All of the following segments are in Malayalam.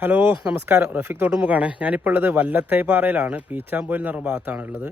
ഹലോ നമസ്കാരം. റഫീഖ് തോട്ടുമുഖാണ് ഞാനിപ്പോൾ ഉള്ളത് വല്ലത്തൈപ്പാറയിലാണ്. പീച്ചാമ്പോയിൽ എന്ന് പറഞ്ഞ ഭാഗത്താണ് ഉള്ളത്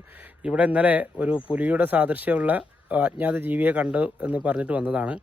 ഇവിടെ ഇന്നലെ ഒരു പുലിയുടെ സാദൃശ്യമുള്ള അജ്ഞാത ജീവിയെ കണ്ടു എന്ന് പറഞ്ഞിട്ട് വന്നതാണ്.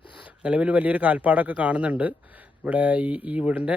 നിലവിൽ വലിയൊരു കാൽപ്പാടൊക്കെ കാണുന്നുണ്ട്. ഇവിടെ ഈ ഈ വീടിന്റെ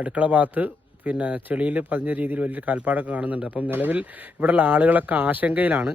അടുക്കള ഭാഗത്ത് പിന്നെ ചെളിയിൽ പതിഞ്ഞ രീതിയിൽ വലിയൊരു കാൽപ്പാടൊക്കെ കാണുന്നുണ്ട്. അപ്പം നിലവിൽ ഇവിടെയുള്ള ആളുകളൊക്കെ ആശങ്കയിലാണ്.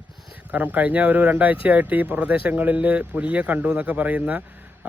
കാരണം കഴിഞ്ഞ ഒരു രണ്ടാഴ്ചയായിട്ട് ഈ പ്രദേശങ്ങളിൽ പുലിയെ കണ്ടു എന്നൊക്കെ പറയുന്ന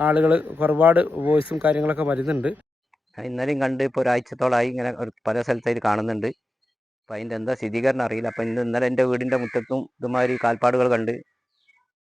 ആളുകൾ ഒരുപാട് വോയിസും കാര്യങ്ങളൊക്കെ വരുന്നുണ്ട്. ഇന്നലെയും കണ്ട് ഇപ്പോൾ ഒരാഴ്ചത്തോളമായി ഇങ്ങനെ പല സ്ഥലത്തായിട്ട് കാണുന്നുണ്ട്. അപ്പം അതിന്റെ എന്താ സ്ഥിരീകരണം അറിയില്ല. അപ്പം ഇന്ന് ഇന്നലെ എന്റെ വീടിന്റെ മുറ്റത്തും ഇതുമാതിരി കാൽപ്പാടുകൾ കണ്ട്.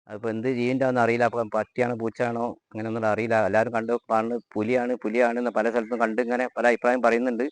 അതിപ്പോൾ എന്ത് ജീവന്റെന്ന് അറിയില്ല. അപ്പം പട്ടിയാണോ പൂച്ചയാണോ അങ്ങനെയൊന്നും അറിയില്ല. എല്ലാവരും കണ്ട് പറഞ്ഞു പുലിയാണ് പുലിയാണ് എന്ന് പല സ്ഥലത്തും കണ്ട് ഇങ്ങനെ പല അഭിപ്രായം പറയുന്നുണ്ട്.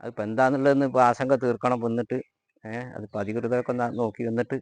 അതിപ്പോൾ എന്താണെന്നുള്ളതെന്ന് ഇപ്പോൾ ആശങ്ക തീർക്കണം. വന്നിട്ട് ഏഹ് അതിപ്പോൾ അധികൃതരൊക്കെ ഒന്ന് നോക്കി വന്നിട്ട്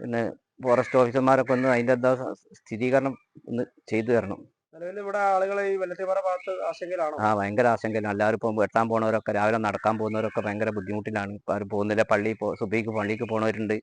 പിന്നെ ഫോറസ്റ്റ് ഓഫീസർമാരൊക്കെ ഒന്ന് അതിന്റെ എന്താ സ്ഥിരീകരണം ഒന്ന് ചെയ്തു തരണം. നിലവിൽ ഇവിടെ ആളുകൾ ഈ വെള്ളത്തിപ്പാറ ഭാഗത്ത് ആശങ്കയിലാണോ? ആ ഭയങ്കര ആശങ്കയിലാണ്. എല്ലാവരും ഇപ്പോൾ വെട്ടാൻ പോണവരൊക്കെ രാവിലെ നടക്കാൻ പോകുന്നവരൊക്കെ ഭയങ്കര ബുദ്ധിമുട്ടിലാണ്. ഇപ്പോൾ ആരും പോകുന്നില്ല പള്ളി സുബിക്ക് പള്ളിക്ക് പോണവരുണ്ട്.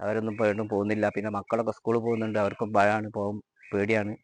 അവരൊന്നും പേടും പോകുന്നില്ല. പിന്നെ മക്കളൊക്കെ സ്കൂളിൽ പോകുന്നുണ്ട്. അവർക്കും ഭയമാണ് പോകും പേടിയാണ്.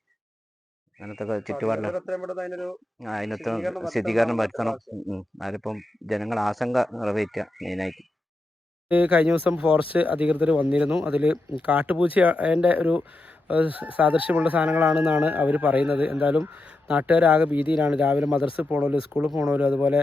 അങ്ങനത്തെ ആ, അതിനകത്ത് സ്ഥിരീകരണം വരുത്തണം. അതിലിപ്പം ജനങ്ങൾ ആശങ്ക നിറവേറ്റുക മെയിനായിട്ട്. ഈ കഴിഞ്ഞ ദിവസം ഫോറസ്റ്റ് അധികൃതർ വന്നിരുന്നു. അതിൽ കാട്ടുപൂച്ചയുടെ ഒരു സാദൃശ്യമുള്ള സാധനങ്ങളാണെന്നാണ് അവർ പറയുന്നത്. എന്തായാലും നാട്ടുകാരാകെ ഭീതിയിലാണ്. രാവിലെ മദർസിൽ പോകണമല്ലോ സ്കൂളിൽ പോകണമല്ലോ അതുപോലെ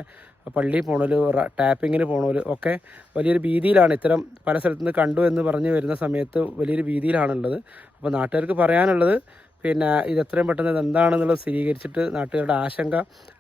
പള്ളിയിൽ പോകണമല്ലോ ടാപ്പിങ്ങിന് പോകണമല്ലോ ഒക്കെ വലിയൊരു ഭീതിയിലാണ്. ഇത്തരം പല സ്ഥലത്തുനിന്ന് കണ്ടു എന്ന് പറഞ്ഞ് വരുന്ന സമയത്ത് വലിയൊരു ഭീതിയിലാണുള്ളത്. അപ്പോൾ നാട്ടുകാർക്ക് പറയാനുള്ളത് പിന്നെ ഇത് എത്രയും പെട്ടെന്ന് എന്താണെന്നുള്ളത് സ്ഥിരീകരിച്ചിട്ട് നാട്ടുകാരുടെ ആശങ്ക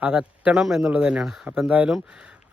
അകറ്റണം എന്നുള്ളത് തന്നെയാണ്. അപ്പോൾ എന്തായാലും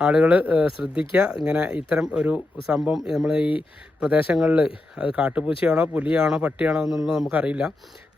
ആളുകൾ ശ്രദ്ധിക്കുക ഇങ്ങനെ ഇത്തരം ഒരു സംഭവം നമ്മൾ ഈ പ്രദേശങ്ങളിൽ അത് കാട്ടുപൂച്ചയാണോ പുലിയാണോ പട്ടിയാണോ എന്നുള്ളത് നമുക്കറിയില്ല.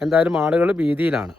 എന്തായാലും ആളുകൾ ഭീതിയിലാണ്.